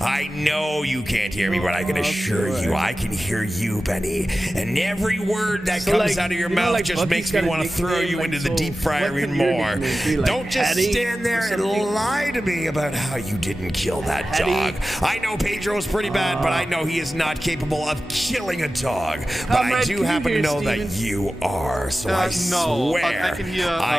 I know you can't hear me, but I can Oh, assure you, I can hear you, Benny. And every word that So, comes like, out of your you know, mouth like just Bucky's makes me want to throw you like, into the deep fryer even more. Don't just Hattie stand there and lie to me about how you didn't kill that Hattie? dog. I know Pedro's pretty bad, but I know he is not capable of killing a dog. But I do happen to know that you are. So Uh, I no, but I swear, hear, I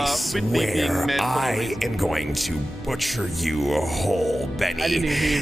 uh, swear, no I am going to butcher you whole, Benny, I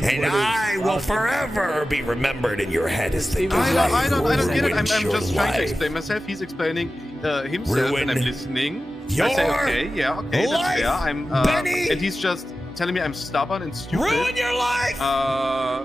and word I will forever be remembered in your head as the I, don't, I don't, I don't get it. I'm, I'm just trying life. to explain myself. He's explaining uh, himself, Ruin and I'm listening. Your I say, okay, yeah, okay, life, that's fair. I'm, uh, Benny. and he's just telling me I'm stubborn and stupid. Ruin your life. Uh,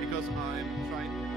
because I'm trying.